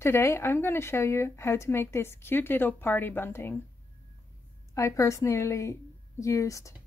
Today I'm going to show you how to make this cute little party bunting. I personally used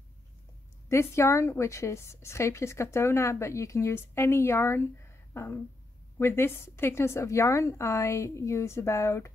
this yarn which is Scheepjes Katona but you can use any yarn. Um, with this thickness of yarn I use about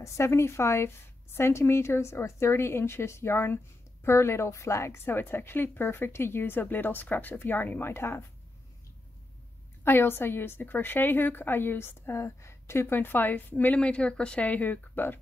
uh, 75 centimeters or 30 inches yarn per little flag so it's actually perfect to use up little scraps of yarn you might have. I also used a crochet hook. I used a 2.5 millimeter crochet hook, but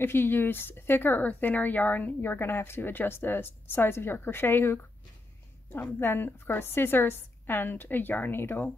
if you use thicker or thinner yarn, you're to have to adjust the size of your crochet hook. Um, then, of course, scissors and a yarn needle.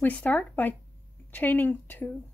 We start by chaining two.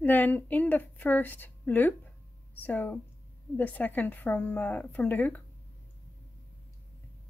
Then in the first loop, so the second from uh, from the hook.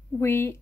We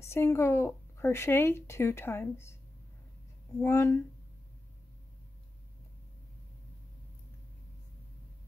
single crochet two times. One.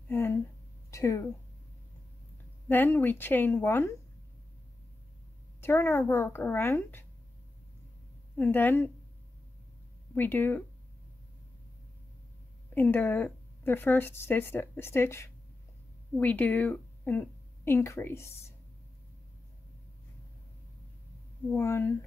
And two. Then we chain one. Turn our work around. And then we do in the the first stitch stitch we do an increase. One,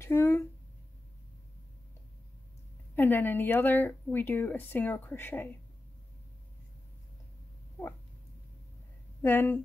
two, and then in the other we do a single crochet. One. Then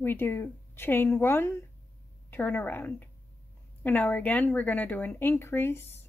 we do chain one, turn around. And now again we're going to do an increase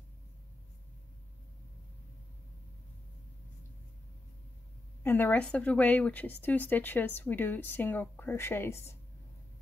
and the rest of the way which is two stitches we do single crochets.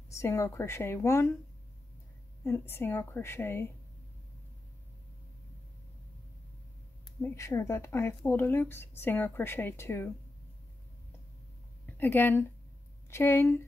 Single crochet one and single crochet. Make sure that I have all the loops. Single crochet two. Again chain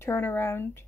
turn around.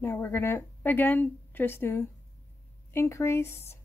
Now we're gonna again just do increase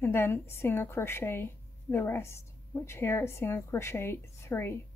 and then single crochet the rest, which here is single crochet 3.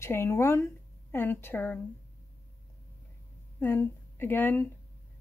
Chain 1 and turn. Then again,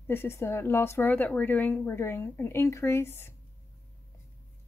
this is the last row that we're doing. We're doing an increase.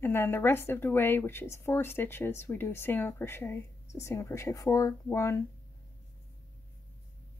And then the rest of the way, which is 4 stitches, we do single crochet. So single crochet 4, 1,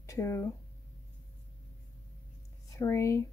2, three,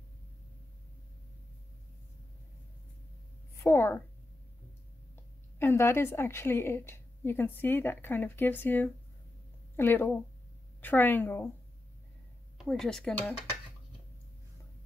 four. And that is actually it. You can see that kind of gives you a little triangle. We're just gonna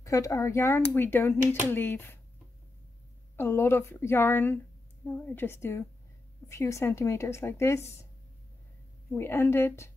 cut our yarn. We don't need to leave a lot of yarn. No, I just do a few centimeters like this. We end it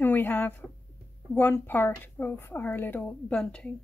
and we have one part of our little bunting.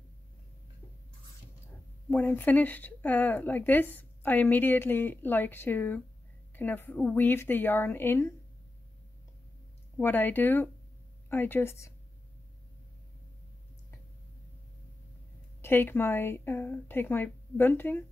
When I'm finished uh, like this, I immediately like to kind of weave the yarn in. What I do, I just take my uh, take my bunting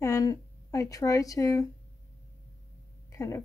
and I try to kind of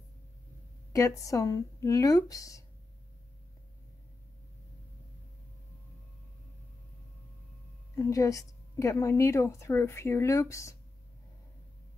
get some loops and just get my needle through a few loops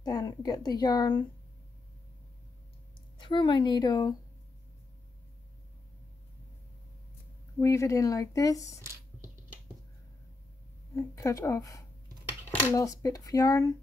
then get the yarn through my needle weave it in like this and cut off the last bit of yarn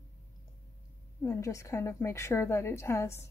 and then just kind of make sure that it has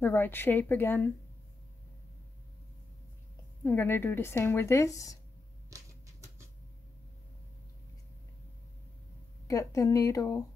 the right shape again. I'm going to do the same with this get the needle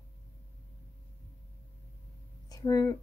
through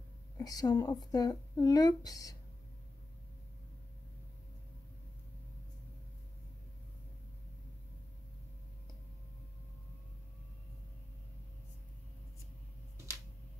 some of the loops.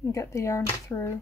And get the yarn through.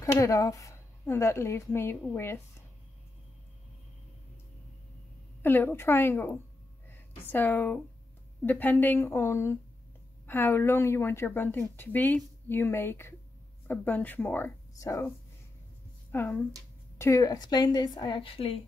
Cut it off and that leaves me with a little triangle. So depending on how long you want your bunting to be, you make a bunch more. So um, to explain this, I actually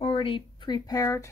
already prepared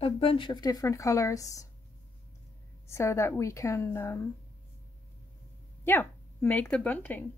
a bunch of different colors so that we can, um, yeah, make the bunting.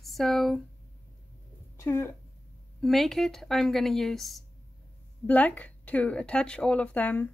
So to make it, I'm to use black to attach all of them.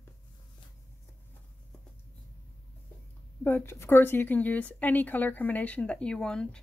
But of course you can use any color combination that you want.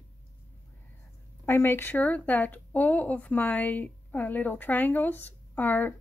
I make sure that all of my uh, little triangles are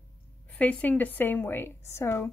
facing the same way. So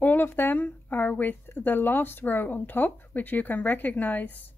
all of them are with the last row on top, which you can recognize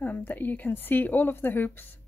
um, that you can see all of the hoops,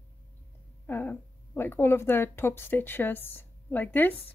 uh, like all of the top stitches like this.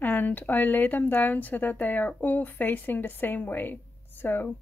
And I lay them down so that they are all facing the same way. So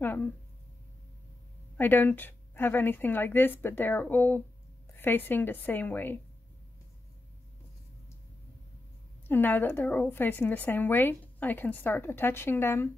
um, I don't have anything like this, but they're all facing the same way. And now that they're all facing the same way, I can start attaching them.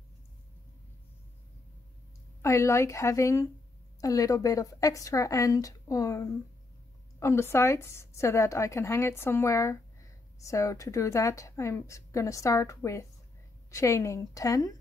I like having a little bit of extra end on, on the sides so that I can hang it somewhere. So to do that, I'm gonna start with chaining 10.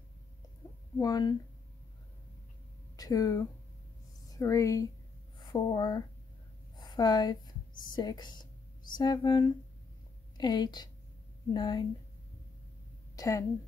1, 2, 3, 4, 5, 6, 7, 8, 9, 10.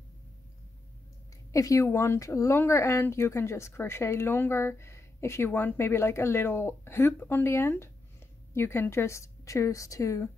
If you want a longer end, you can just crochet longer. If you want maybe like a little hoop on the end, you can just choose to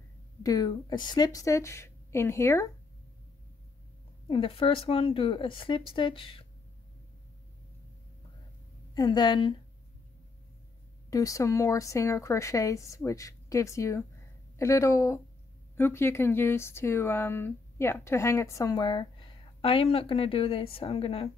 do a slip stitch in here. In the first one, do a slip stitch and then do some more single crochets which gives you a little hoop you can use to um, yeah to hang it somewhere I am not gonna do this so I'm gonna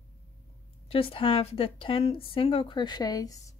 just have the 10 single crochets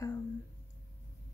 um,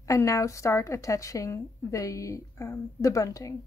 and now start attaching the um, the bunting.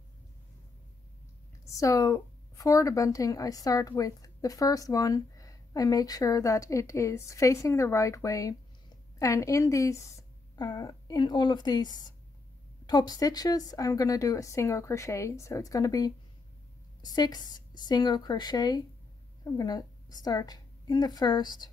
So for the bunting I start with the first one. I make sure that it is facing the right way. And in these uh, in all of these top stitches I'm gonna do a single crochet. So it's gonna be six single crochet. I'm gonna start in the first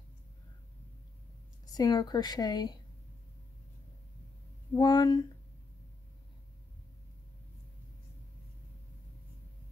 single crochet one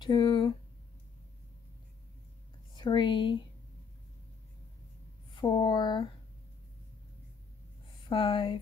two three four five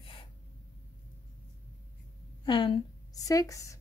and six.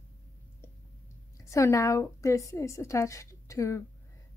So now this is attached to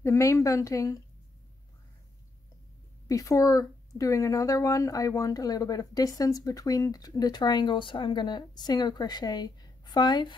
the main bunting. Before doing another one, I want a little bit of distance between the triangles, so I'm gonna single crochet five.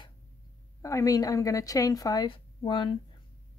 I mean, I'm gonna chain five. One,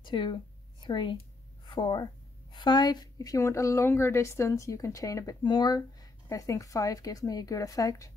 two, three, four, five. If you want a longer distance, you can chain a bit more. I think 5 gives me a good effect.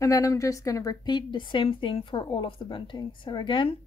And then I'm just to repeat the same thing for all of the bunting. So again,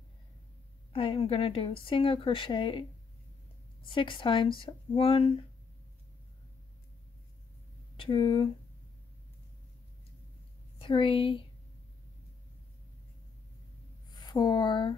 I am to do single crochet six times. One, two, three, four,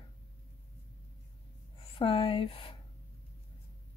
five,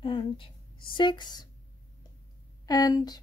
and six. And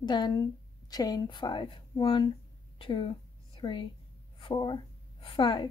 then chain five. One, two, three, four, five.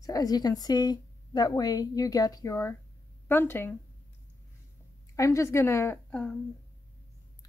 So as you can see, that way you get your bunting. I'm just gonna um,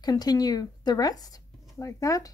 continue the rest like that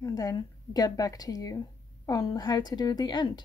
and then get back to you on how to do the end.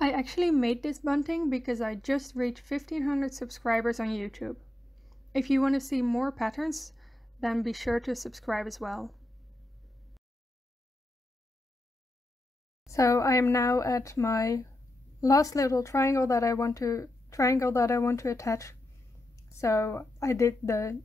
I actually made this bunting because I just reached 1500 subscribers on YouTube. If you want to see more patterns, then be sure to subscribe as well. So I am now at my last little triangle that I want to triangle that I want to attach. So I did the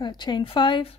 uh, chain 5.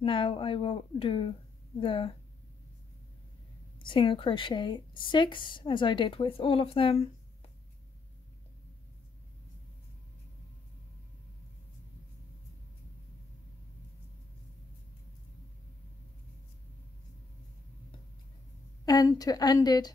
Now I will do the single crochet six as I did with all of them and to end it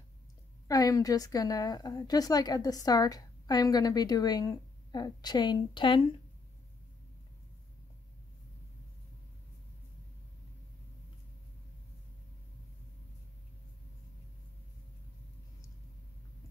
I am just gonna uh, just like at the start I am gonna be doing uh, chain 10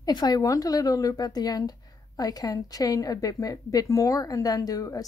If I want a little loop at the end, I can chain a bit, bit more and then do a,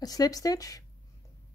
a slip stitch.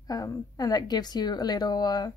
Um, and that gives you a little, uh,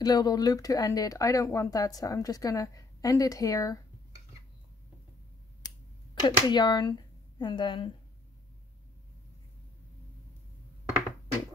a little loop to end it. I don't want that, so I'm just gonna end it here. Cut the yarn and then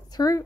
through.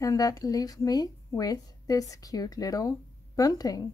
And that leaves me with this cute little bunting.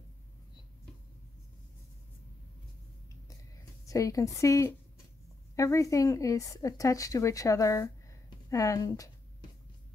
So you can see everything is attached to each other and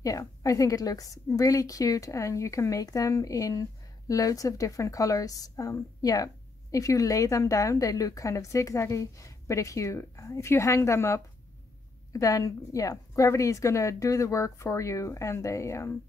yeah, I think it looks really cute and you can make them in loads of different colors. Um, yeah, if you lay them down, they look kind of zigzaggy, but if you if you hang them up, then yeah, gravity is gonna do the work for you, and they um,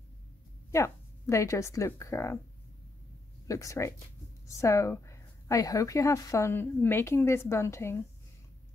yeah, they just look uh, looks great. So I hope you have fun making this bunting.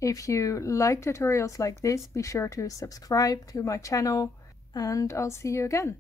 If you like tutorials like this, be sure to subscribe to my channel and I'll see you again.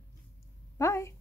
Bye!